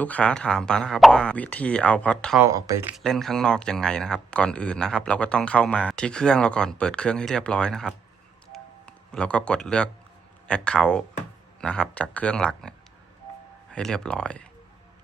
ลูกค้าถามมานะครับว่าวิธีเอาพอร์ทัลออกไปเล่นข้างนอกยังไงนะครับ ก่อนอื่นนะครับ เราก็ต้องเข้ามาที่เครื่องเราก่อนเปิดเครื่องให้เรียบร้อยนะครับแล้วก็กดเลือก Account นะครับ จากเครื่องหลักเนี่ยให้เรียบร้อย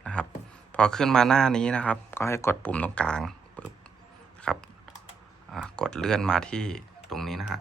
นะครับ พอขึ้นมาหน้านี้นะครับ ก็ให้กดปุ่มตรงกลางปึ๊บครับกดเลื่อนมาที่ตรงนี้นะฮะ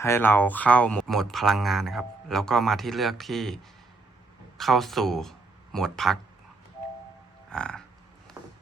ให้เราเข้าโหมดพลังงานนะครับ แล้วก็มาที่เลือกที่ เข้าสู่โหมดพัก อ่า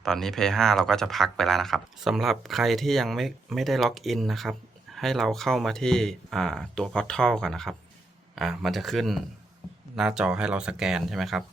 ตอนนี้ p 5เราก็จะพักไปแล้วนะครับสำหรับใครที่ยังไม่ไม่ได้ล็อกอินนะครับ ให้เราเข้ามาที่อ่าตัว Portal ก่อนนะครับ อ่า มันจะขึ้นหน้าจอให้เราสแกนใช่ไหมครับ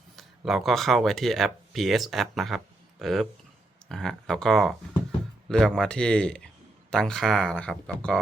เราก็เข้าไปที่แอป PS App นะครับปึ๊บนะฮะ แล้วก็เลือกมาที่ตั้งค่านะครับ แล้วก็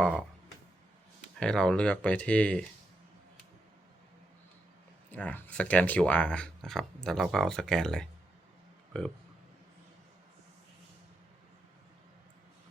ให้เราเลือกไปที่ อ่าสแกน QR นะครับ แล้วเราก็เอาสแกนเลยปึ๊บ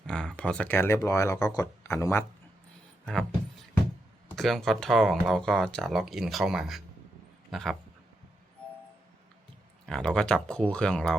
อ่าพอสแกนเรียบร้อยเราก็กดอนุมัตินะครับ เครื่องพอร์ทัลของเราก็จะล็อกอินเข้ามานะครับอ่าเราก็จับคู่เครื่องของเรา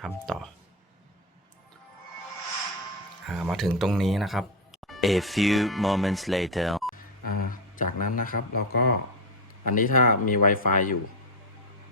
ทำต่ออามาถึงตรงนี้นะครับ A few moments later. จากนั้นนะครับเราก็อันนี้ถ้ามี Wi-Fi อยู่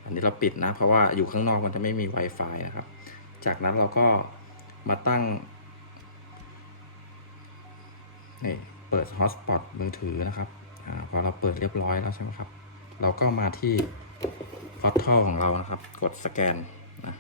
อันนี้เราปิดนะ เพราะว่าอยู่ข้างนอกมันจะไม่มี Wi-Fi นะครับ จากนั้นเราก็มาตั้งนี่เปิด Hotspot มือถือนะครับอพอเราเปิดเรียบร้อยแล้วใช่ไหมครับ เราก็มาที่ Portal ของเรานะครับ กดสแกนนะ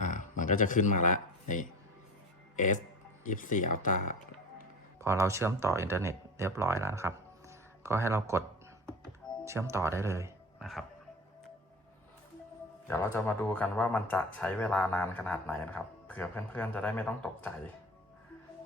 อ่ามันก็จะขึ้นมาแล้วนี่ S 24 Ultra พอเราเชื่อมต่ออินเทอร์เน็ตเรียบร้อยแล้วครับ ก็ให้เรากดเชื่อมต่อได้เลยนะครับ เดี๋ยวเราจะมาดูกันว่ามันจะใช้เวลานานขนาดไหนนะครับ เผื่อเพื่อนๆจะได้ไม่ต้องตกใจ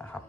นะครับ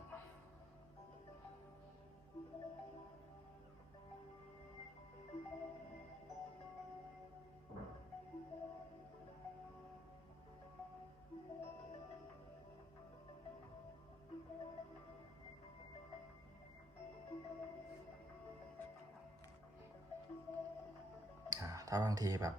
าบางทีแบบ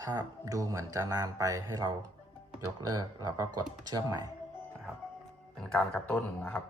ถ้าดูเหมือนจะนานไปให้เรายกเลิกเราก็กดเชื่อมใหม่นะครับ เป็นการกระตุ้นนะครับ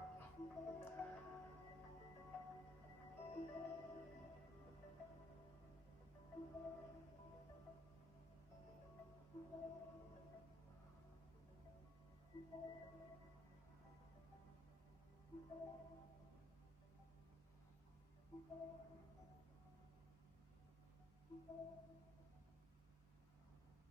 อ่า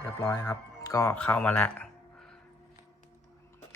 เรียบร้อยครับ ก็เข้ามาแล้ว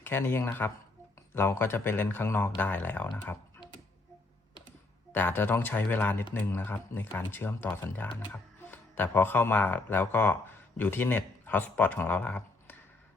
แค่นี้เองนะครับ เราก็จะไปเล่นข้างนอกได้แล้วนะครับ แต่อาจจะต้องใช้เวลานิดนึงนะครับ ในการเชื่อมต่อสัญญาณนะครับ แต่พอเข้ามาแล้วก็อยู่ที่เน็ตฮอตสปอตของเราแล้วครับ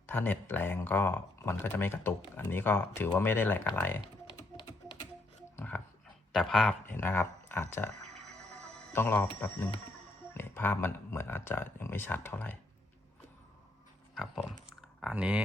ถ้าเน็ตแรงก็มันก็จะไม่กระตุก อันนี้ก็ถือว่าไม่ได้แหลกอะไรนะครับ แต่ภาพเห็นนะครับ อาจจะต้องรอแป๊บหนึ่งนี่ภาพมันเหมือนอาจจะยังไม่ชัดเท่าไหร่ครับผม อันนี้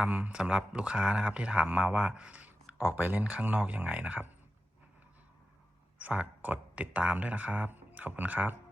ทำสำหรับลูกค้านะครับ ที่ถามมาว่าออกไปเล่นข้างนอกยังไงนะครับ ฝากกดติดตามด้วยนะครับ ขอบคุณครับ